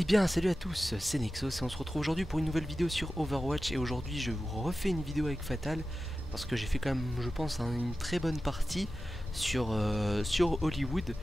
Eh bien salut à tous, c'est Nexos et on se retrouve aujourd'hui pour une nouvelle vidéo sur Overwatch. Et aujourd'hui je vous refais une vidéo avec Fatal parce que j'ai fait quand même je pense une très bonne partie sur, euh, sur Hollywood.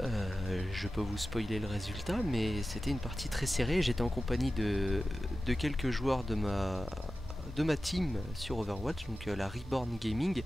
Euh, je peux vous spoiler le résultat mais c'était une partie très serrée. J'étais en compagnie de, de, quelques joueurs de ma, de ma team sur Overwatch donc euh, la Reborn Gaming.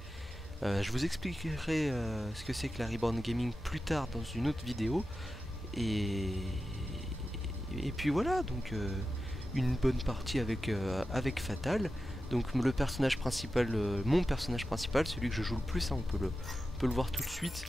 Je vous expliquerai ce que c'est que la Reborn Gaming plus tard dans une autre vidéo. Et, et puis voilà, donc euh, une bonne partie avec, euh, avec Fatal. Donc le personnage principal, euh, mon personnage principal, celui que je joue le plus, hein, on, peut le, voir tout de suite.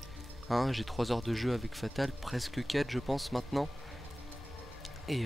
Hein, J'ai 3 heures de jeu avec Fatal, presque 4 je pense maintenant. Et,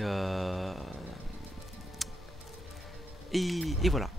et, et voilà.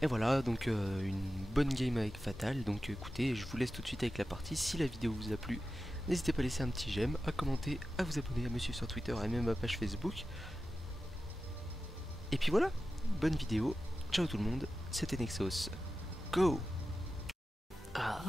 Et voilà, donc une bonne game avec Fatal. Donc écoutez, je vous laisse tout de suite avec la partie. Si la vidéo vous a plu, N'hésitez pas à laisser un petit j'aime, à commenter, à vous abonner, à me suivre sur Twitter et même ma page Facebook. Et puis voilà, bonne vidéo, ciao tout le monde, c'était Nexos. Go ah.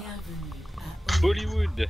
Bollywood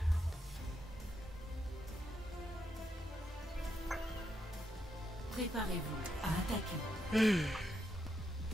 Préparez-vous à attaquer.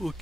ok.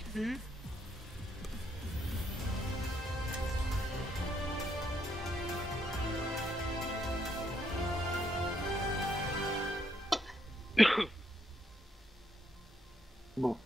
bon.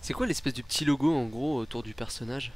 C'est quoi l'espèce de petit logo en gros autour du personnage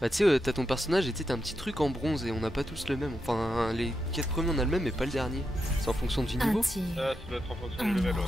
Bah tu sais, euh, t'as ton personnage et t'as un petit truc en bronze et on n'a pas tous le même. Enfin, les 4 premiers on a le même mais pas le dernier. C'est en fonction du niveau Ah, ça doit être en fonction du level, ouais.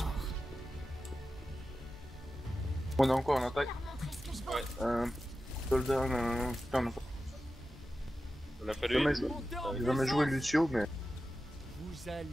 On est encore en attaque Ouais. Euh, soldat, euh, putain, on on a fallu. J'ai jamais joué Lucio, mais.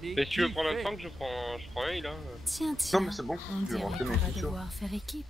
Mais si tu veux prendre un tank, je prends, je prends un là. Tiens, tiens. Non, mais c'est bon, je vais rentrer dans Lucio. faire équipe.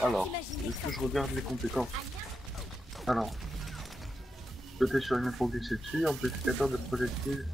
Alors, est-ce que je regarde les compétences Alors. Sauter sur une focusée dessus, amplificateur de projectiles.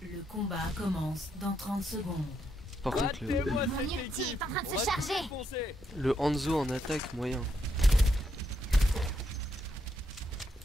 Le combat commence dans 30 secondes. Par contre, le... le Hanzo en attaque moyen.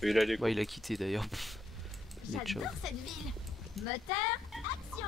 Il a les... Ouais, il a quitté d'ailleurs. J'adore cette ville. Moteur, action.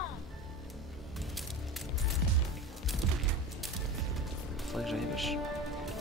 Faudrait que j'aille vache.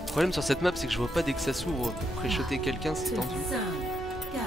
Le problème sur cette map, c'est que je vois pas dès que ça s'ouvre pour préchoter quelqu'un, c'est tendu. 5, 4,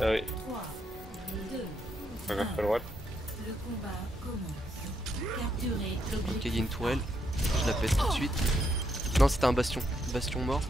ah oui. 3, 2, pas à droite. Le combat commence. Capturez l'objectif. Ok, il y a une tourelle. Je la pète tout de suite. Non, c'était un bastion. Bastion mort.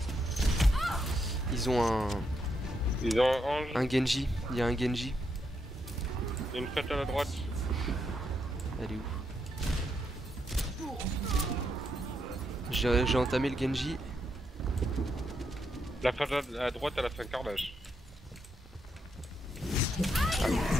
Ils ont un... Ils ont ange. Un Genji, il y a un Genji. Il y a une fête à la droite. Elle est où? J'ai entamé le Genji. La fête à la droite, elle a fait un carnage.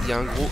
Il y a un gros.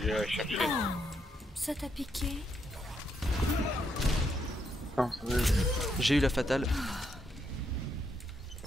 Il a cherché. Ça t'a piqué? J'ai eu la fatale.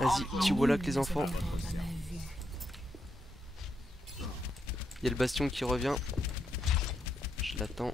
Vas-y, tu vois là que les enfants. Il y a le bastion qui revient. Je l'attends.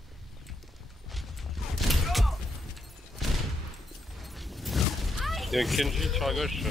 Il y a Kenji sur la gauche.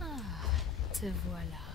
Ah, te voilà.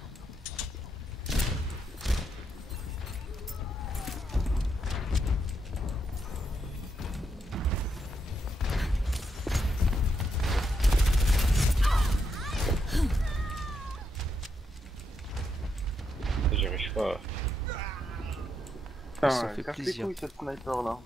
Ça fait plaisir. Les cette sniper là.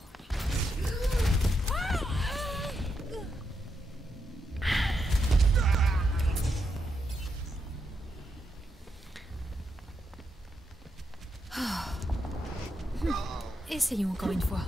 Essayons encore une fois.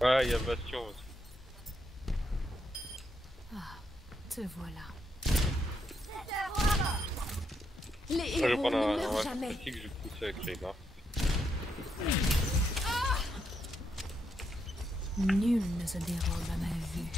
Ouais, il y a Bastion aussi. Ah, te voilà. Les Moi, je héros prends ne un, meurent un jamais. critique, je pousse avec les gars. Nul ne se dérobe à ma vue.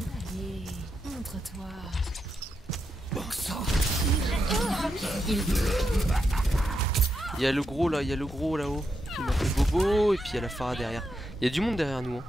Allez, montre-toi. Il y a le gros là, il y a le gros là-haut. qui m'a fait bobo. Et puis il y a la Farah derrière. Il y a du monde derrière nous. Hein.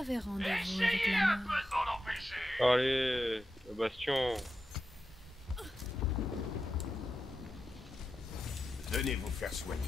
Rendez-vous avec la mort. Allez, le bastion. Venez vous faire soigner.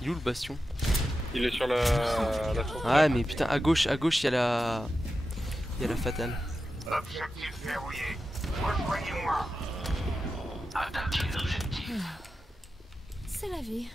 Il est où le bastion? Il est sur la, la. Ah mais putain à gauche, à gauche il y a la. Il y a la fatale. Objectif verrouillé. Rejoignez-moi. Attaquez l'objectif. C'est la vie.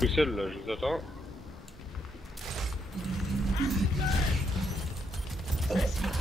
Tout seul là, je vous attends.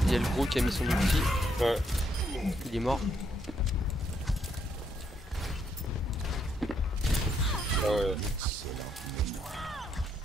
Il y a le gros qui a mis son ulti. Ouais. Il est mort. Ah ouais.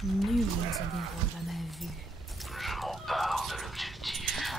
Nul ne se dérobe à ma vue. Part de l'objectif.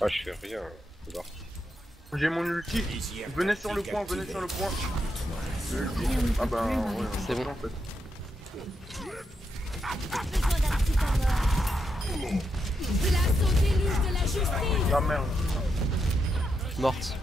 Ah, je fais rien. C'est parti. J'ai mon ulti. Venez sur le point, venez sur le point. Le ulti. Ah bah ouais, C'est bon. en fait. Ah merde. Morte.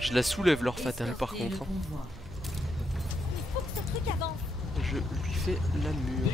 Je la soulève leur fatale par contre. hein. convoi. Il faut que ce truc avance. Je lui fais la mure.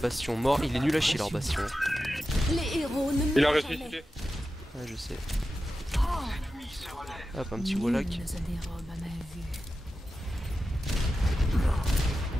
Bastion mort, il est nul à chier leur bastion. Les héros ne Il a ressuscité. Ouais, je sais. Hop, un petit wallach.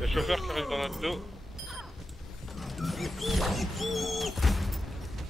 Le chauffeur qui arrive dans notre dos.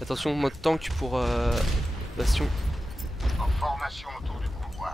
Attention, mode tank pour euh, Bastion. En formation autour du convoi.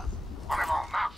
En avant, marche.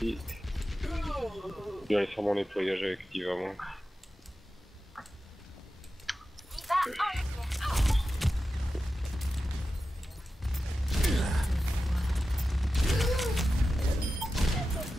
Il il va faire mon nettoyage avec Divamon. Il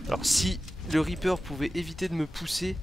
Alors si le Reaper pouvait éviter de me pousser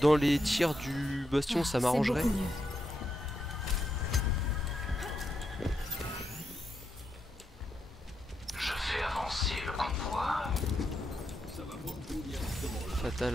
dans les tirs du Bastion, ça m'arrangerait.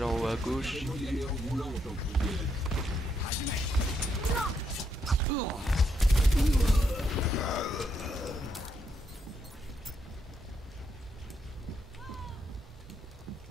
En haut à gauche.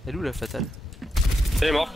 Elle est où la fatale? Elle est morte.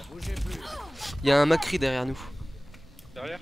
Il y a un Macri derrière nous. Derrière?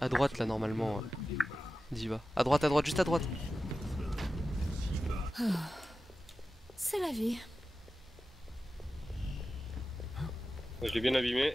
À droite là normalement. euh, Diva. À droite, à droite, juste à droite. C'est la vie. Je l'ai bien abîmé.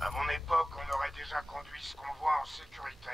À mon époque, on aurait déjà conduit ce convoi en sécurité.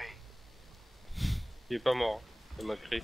Il est pas mort. Ça m'a crié.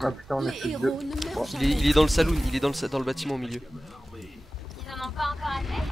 Ah putain, on est plus de deux. meurent Il est, il est dans le saloon, il est dans le, dans le bâtiment au milieu. Ils en ont pas encore assez?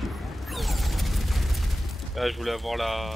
Ah, je voulais avoir la.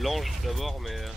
L'ange d'abord, mais. euh,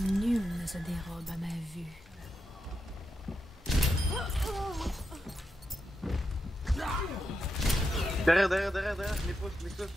Nul ne se dérobe à ma vue. Derrière, derrière, derrière, derrière, mes postes, mes postes.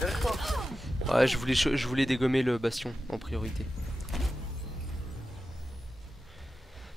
Derrière toi. Ouais, je voulais, je voulais dégommer le Bastion en priorité.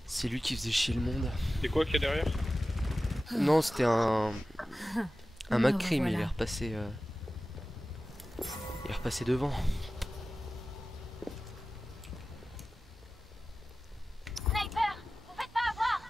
C'est lui qui faisait chier le monde. C'est quoi qu'il y a derrière? Non, c'était un. Un Me Macri, mais il est repassé. euh, Il est repassé devant. Sniper, vous faites pas avoir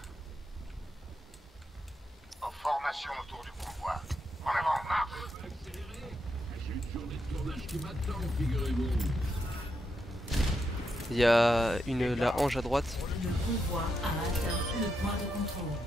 En formation autour du convoi. En avant, marche. Il y a une la hange à droite. Le convoi a atteint le point de contrôle.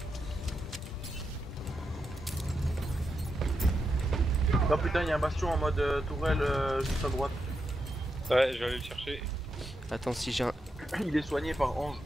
Oh putain, il y a un bastion en mode euh, tourelle euh, juste à droite. Ouais, je vais aller le chercher. Attends, si j'ai un. Il est soigné par Ange.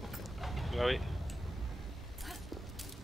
Ah oui.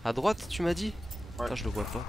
À droite, tu m'as dit? Ouais. Attends, je le vois pas.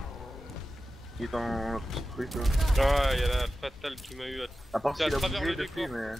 Il est en petit truc là. Ah, il y a la fatale qui m'a eu à... À part C'est à s'il a travers bougé le depuis, décor. mais.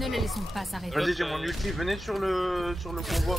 Ne le laissons pas s'arrêter. Vas-y, j'ai mon ulti, venez sur le sur le convoi.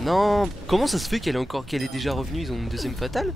Non, comment ça se fait qu'elle est encore qu'elle est déjà revenue? Ils ont une deuxième fatale?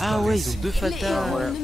Ah ouais, ils ont deux Les fatales.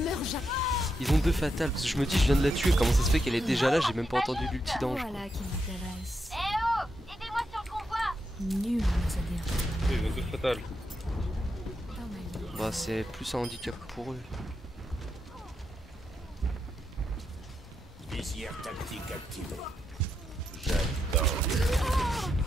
Ils ont deux fatales parce que je me dis je viens de la tuer. Comment ça se fait qu'elle est déjà là? J'ai même pas entendu l'ulti d'ange. Voilà qui m'intéresse. Eh oh Aidez-moi sur le convoi Nul Ils ont deux fatales. Bah c'est plus un handicap pour eux. Visière tactique activée.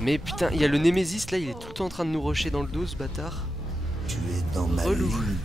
Mais putain, il y a le Nemesis là, il est tout le temps en train de nous rusher dans le dos ce bâtard. Tu es dans ma Relou. ligne.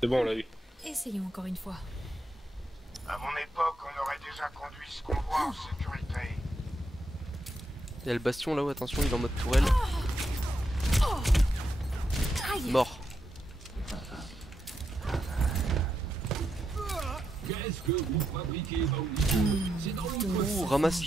C'est bon, on l'a eu. Essayons encore une fois. À mon époque, on aurait déjà conduit ce convoi en sécurité. Il y a le bastion là-haut, attention, il est en mode tourelle. Mort. Ouh, ramasse.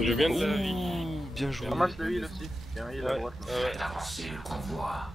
Je viens de la vie. Bien joué. Ramasse le heal aussi. Il y a un heal à droite. ouais. Avancer le convoi.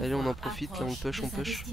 Allez, on en profite, là, on push, on push.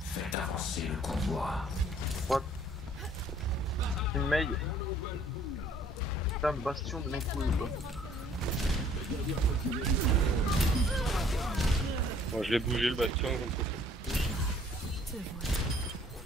Faites avancer le convoi. Une mail. Putain, bastion de mon couille quoi. Bon, je l'ai bougé le bastion.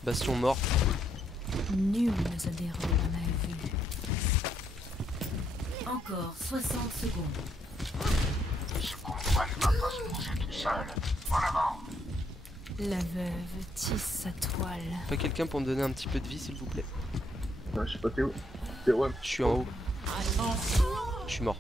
Bastion mort. Nul ne se dérobe à ma vue. Encore 60 secondes. Pas se bouger tout seul. En avant. La veuve tisse sa toile. Pas quelqu'un pour me donner un petit peu de vie s'il vous plaît. Ouais, je sais pas t'es où. T'es ouais. Je suis en haut. Je suis mort.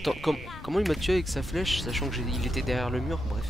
Attends, com- comment il m'a tué avec sa flèche, sachant que j'ai- il était derrière le mur Bref.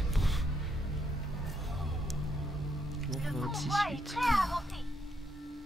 Bon, 26, 8.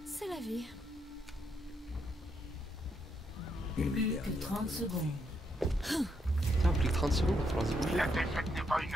C'est la vie. Plus que 30 secondes. Putain, plus que 30 secondes, il va falloir se bouger. La défaite n'est pas une.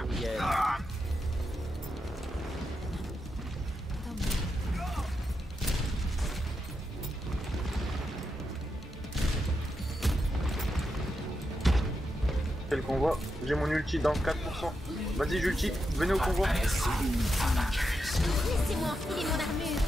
C'est le convoi. J'ai mon ulti dans 4%. Vas-y, j'ulti. Venez au convoi. Laissez-moi enfiler mon armure.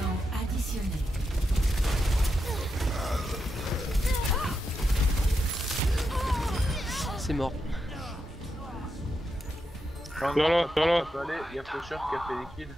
Temps additionnel. C'est mort. Non, non, non, non. Il y a Fletcher qui a fait les kills.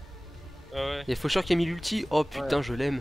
Ah ouais, Il y a Faucheur qui a mis l'ulti. Oh putain, je l'aime.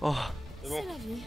Oh, c'est bon. C'est la vie.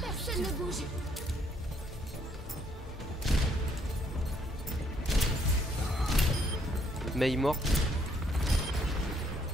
Personne ne bouge. Mei mort.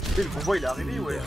Tu sais, le convoi il est arrivé, ouais.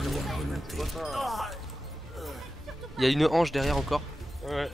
Il y a une hanche derrière encore. Ouais.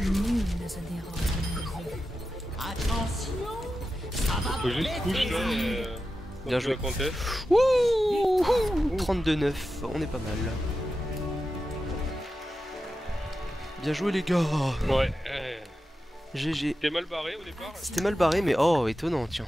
Vue. Faut juste push là. euh, Bien joué. Ouh, 32-9, on est pas mal. Bien joué les gars. Ouais. GG. C'était mal barré au départ C'était mal barré, mais oh, étonnant, tiens.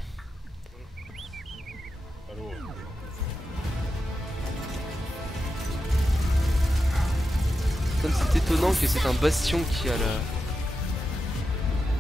Comme c'est étonnant que c'est un bastion qui a la...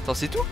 Attends, c'est tout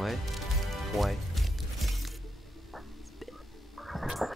Ouais. Ouais.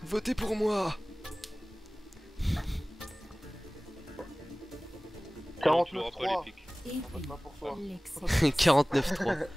Votez pour moi 43 49-3.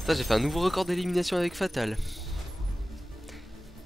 Putain j'ai fait un nouveau record d'élimination avec Fatal.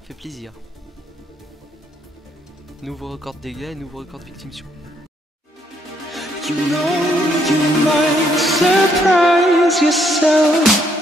Fait plaisir. Nouveau record de dégâts et nouveau record de victimes sur. You know you might surprise yourself.